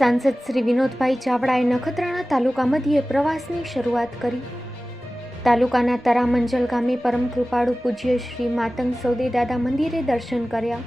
સાંસદ શ્રી વિનોદભાઈ ચાવડાએ નખત્રાણા તાલુકા મધ્યે પ્રવાસની શરૂઆત કરી. તાલુકાના તરામંજલ ગામે પરમ કૃપાળુ પૂજ્ય શ્રી માતંગ સૌદે દાદા મંદિરે દર્શન કર્યા.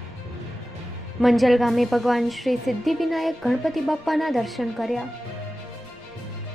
મંજલ ગામે ભગવાન શ્રી સિદ્ધિવિનાયક ગણપતિ બાપ્પાના દર્શન કર્યા.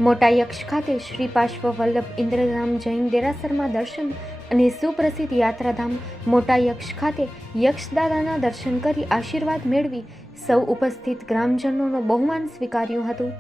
મોટા યક્ષ ખાતે શ્રી પાર્શ્વ વલ્લભ ઇન્દ્રધામ જૈન દેરાસરમાં દર્શન અને સુપ્રસિદ્ધ યાત્રાધામ મોટા યક્ષ ખાતે યક્ષદાદાના દર્શન કરી આશીર્વાદ મેળવી સૌ ઉપસ્થિત ગ્રામજનોનો બહુમાન સ્વીકાર્યું હતું.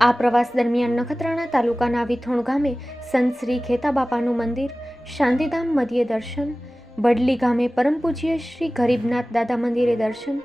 આ પ્રવાસ દરમિયાન નખત્રાણા તાલુકાના વિથોણ ગામે સંત શ્રી ખેતાબાપાનું મંદિર, શાંતિધામ મધ્યે દર્શન, બડલી ગામે પરમ પૂજ્ય શ્રી ગરીબનાથ દાદા મંદિરે દર્શન,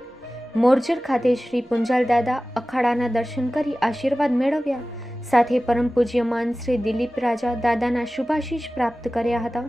મોરજર ખાતે શ્રી પુંજાલ દાદા અખાડાના દર્શન કરી આશીર્વાદ મેળવ્યા સાથે પરમ પૂજ્ય માન શ્રી દિલીપ રાજા દાદાના શુભાશીષ પ્રાપ્ત કર્યા હતા.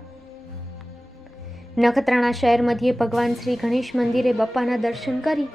નખત્રાણા શહેર મધ્યે ભગવાન શ્રી ગણેશ મંદિરે બપ્પાના દર્શન કરી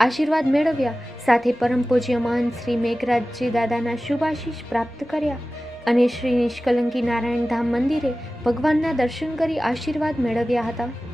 આશીર્વાદ મેળવ્યા. સાથે પરમ પૂજ્ય મહાન શ્રી મેઘરાજજી દાદાના શુભાશીષ પ્રાપ્ત કર્યા અને શ્રી નિષ્કલંકી નારાયણ ધામ મંદિરે ભગવાનના દર્શન કરી આશીર્વાદ મેળવ્યા હતા.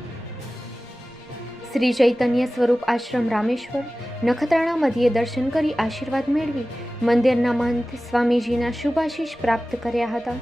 શ્રી ચૈતન્ય સ્વરૂપ આશ્રમ રામેશ્વર, નખત્રાણા મધ્યે દર્શન કરી આશીર્વાદ મેળવી મંદિરના મહંત સ્વામીજીના શુભાશીષ પ્રાપ્ત કર્યા હતા.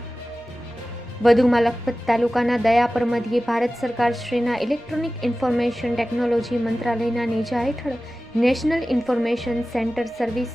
વધુમાં લખપત તાલુકાના દયાપર મધ્યે ભારત સરકાર શ્રીના ઇલેક્ટ્રોનિક ઇન્ફોર્મેશન ટેકનોલોજી મંત્રાલયના નેજા હેઠળ નેશનલ ઇન્ફોર્મેશન સેન્ટર સર્વિસ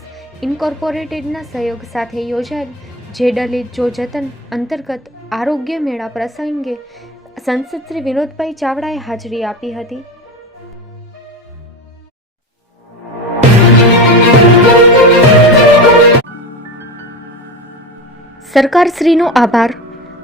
ઇન્કોર્પોરેટેડના સહયોગ સાથે યોજાયેલ જેડલિત જો જતન અંતર્ગત આરોગ્ય મેળા પ્રસંગે સંસદ શ્રી વિનોદભાઈ ચાવડાએ હાજરી આપી હતી. સરકારશ્રીનો આભાર.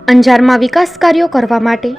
અંજારમાં વિકાસ કાર્યો કરવા માટે.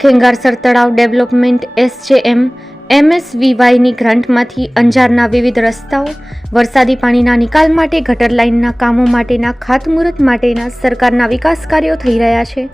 ખેંગારસર તળાવ ડેવલપમેન્ટ એસજેએમ, એમએસવીવાયની ગ્રાન્ટમાંથી અંજારના વિવિધ રસ્તાઓ, વરસાદી પાણીના નિકાલ માટે ગટર લાઇનના કામો માટેના ખાતમુહૂર્ત માટેના સરકારના વિકાસ કાર્યો થઈ રહ્યા છે.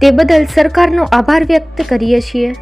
તે બદલ સરકારનો આભાર વ્યક્ત કરીએ છીએ.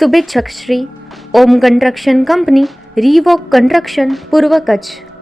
શુભેચ્છક શ્રી, ઓમ કન્સ્ટ્રક્શન કંપની, રીવોક કન્સ્ટ્રક્શન, પૂર્વ કચ્છ.